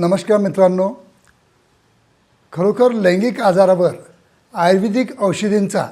नमस्कार मित्रांनो. खरोखर लैंगिक आजारावर आयुर्वेदिक औषधींचा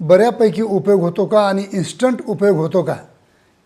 बऱ्यापैकी उपयोग होतो का आणि इन्स्टंट उपयोग होतो का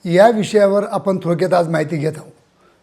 या विषयावर आपण थोडक्यात आज माहिती घेत आहोत.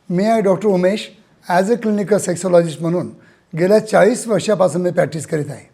मी आहे doctor Umesh as a clinical sexologist म्हणून गेल्या चाळीस वर्षापासून मी प्रॅक्टिस करीत आहे.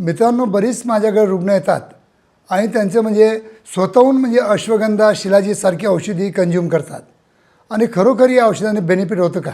मित्रांनो बरीच माझ्याकडे रुग्ण येतात आणि त्यांचं म्हणजे स्वतःहून म्हणजे अश्वगंधा शिलाजीसारखी औषधी कंझ्युम करतात. आणि खरोखर या औषधाने बेनिफिट होतं का?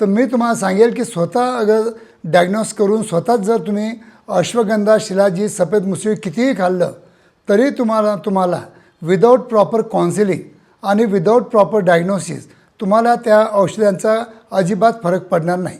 तर मी तुम्हाला सांगेल की स्वतः अगर डायग्नोस करून स्वतःच जर तुम्ही अश्वगंधा शिलाजी सफेद मुसळी कितीही खाल्लं तरी तुम्हाला तुम्हाला विदाऊट प्रॉपर काउन्सिलिंग आणि विदाऊट प्रॉपर डायग्नोसिस तुम्हाला त्या औषधांचा अजिबात फरक पडणार नाही.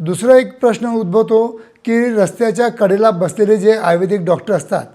दुसरा एक प्रश्न उद्भवतो की रस्त्याच्या कडेला बसलेले जे आयुर्वेदिक डॉक्टर असतात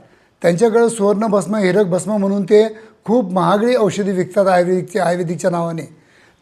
त्यांच्याकडं सुवर्णभस्म हिरक भस्म म्हणून ते खूप महागडी औषधी विकतात आयुर्वेदिकचे आयुर्वेदिकच्या नावाने.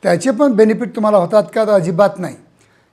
त्याचे पण बेनिफिट तुम्हाला होतात का? तर अजिबात नाही.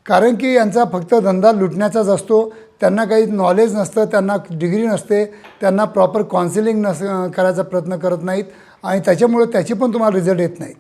कारण की यांचा फक्त धंदा लुटण्याचाच असतो. त्यांना काही नॉलेज नसतं त्यांना डिग्री नसते त्यांना प्रॉपर काउन्सिलिंग नस करायचा प्रयत्न करत नाहीत आणि त्याच्यामुळे त्याचे पण तुम्हाला रिझल्ट येत नाहीत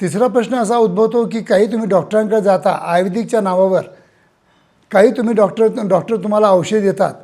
तिसरा प्रश्न असा उद्भवतो की काही तुम्ही डॉक्टरांकडे जाता आयुर्वेदिकच्या नावावर काही तुम्ही डॉक्टर डॉक्टर तुम्हाला औषध देतात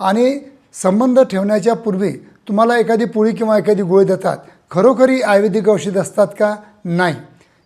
आणि संबंध ठेवण्याच्या पूर्वी तुम्हाला एखादी पोळी किंवा एखादी गोळी देतात. खरोखरी आयुर्वेदिक औषध असतात का? नाही.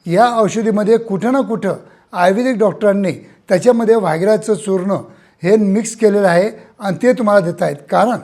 या औषधीमध्ये कुठं ना कुठं आयुर्वेदिक डॉक्टरांनी त्याच्यामध्ये व्हायग्राचं चूर्ण हे मिक्स केलेलं आहे आणि ते तुम्हाला देत आहेत. कारण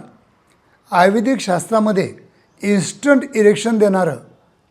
आयुर्वेदिक शास्त्रामध्ये इन्स्टंट इरेक्शन देणारं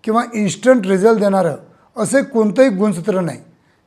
किंवा इन्स्टंट रिझल्ट देणारं असे कोणतंही गुणसूत्र नाही.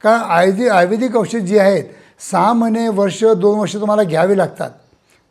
कारण आयुर्वेदिक आयुर्वेदिक औषध जी आहेत सहा महिने वर्ष दोन वर्ष तुम्हाला घ्यावी लागतात.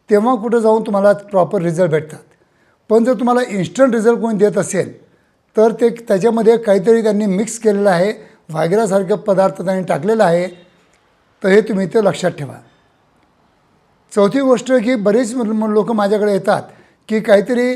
तेव्हा कुठं जाऊन तुम्हाला प्रॉपर रिझल्ट भेटतात. पण जर तुम्हाला इन्स्टंट रिझल्ट कोणी देत असेल तर ते त्याच्यामध्ये काहीतरी त्यांनी मिक्स केलेलं आहे. व्हायग्रासारखं पदार्थ त्यांनी टाकलेला आहे. तर हे तुम्ही ते लक्षात ठेवा. चौथी गोष्ट की बरेच लोक माझ्याकडे येतात की काहीतरी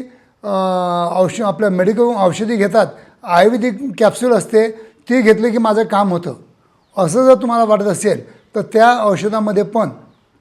औष आपल्या मेडिकल औषधी घेतात. आयुर्वेदिक कॅप्सूल असते ती घेतली की माझं काम होतं. असं जर तुम्हाला वाटत असेल तर त्या औषधामध्ये पण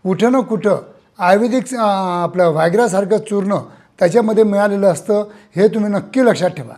कुठं ना कुठं आयुर्वेदिक आपलं व्हायग्रासारखं चूर्ण त्याच्यामध्ये मिळालेलं असतं हे तुम्ही नक्की लक्षात ठेवा.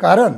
कारण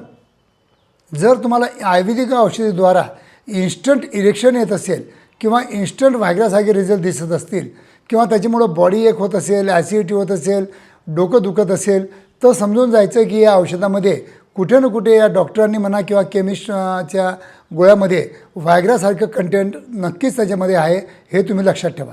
जर तुम्हाला आयुर्वेदिक औषधीद्वारा इन्स्टंट इरेक्शन येत असेल किंवा इन्स्टंट व्हायग्रासारखे रिझल्ट दिसत असतील किंवा त्याच्यामुळं बॉडी एक होत असेल ॲसिडिटी होत असेल डोकं दुखत असेल तर समजून जायचं की या औषधामध्ये कुठे ना कुठे या डॉक्टरांनी म्हणा किंवा केमिस्टच्या गोळ्यामध्ये व्हायग्रासारखं कंटेंट नक्कीच त्याच्यामध्ये आहे हे तुम्ही लक्षात ठेवा.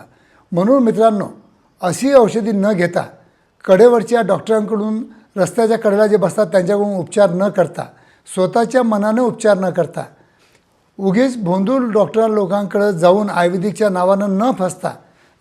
म्हणून मित्रांनो अशी औषधी न घेता कडेवरच्या डॉक्टरांकडून रस्त्याच्या कडेला जे बसतात त्यांच्याकडून उपचार न करता स्वतःच्या मनानं उपचार न करता उगीच भोंदूल डॉक्टर लोकांकडं जाऊन आयुर्वेदिकच्या नावानं न फसता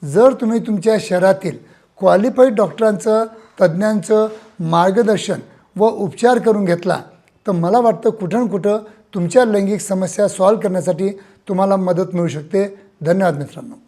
जर तुम्ही तुमच्या शहरातील क्वालिफाईड डॉक्टरांचं तज्ज्ञांचं मार्गदर्शन व उपचार करून घेतला तर मला वाटतं कुठं न कुठं तुमच्या लैंगिक समस्या सॉल्व करण्यासाठी तुम्हाला मदत मिळू शकते. धन्यवाद मित्रांनो.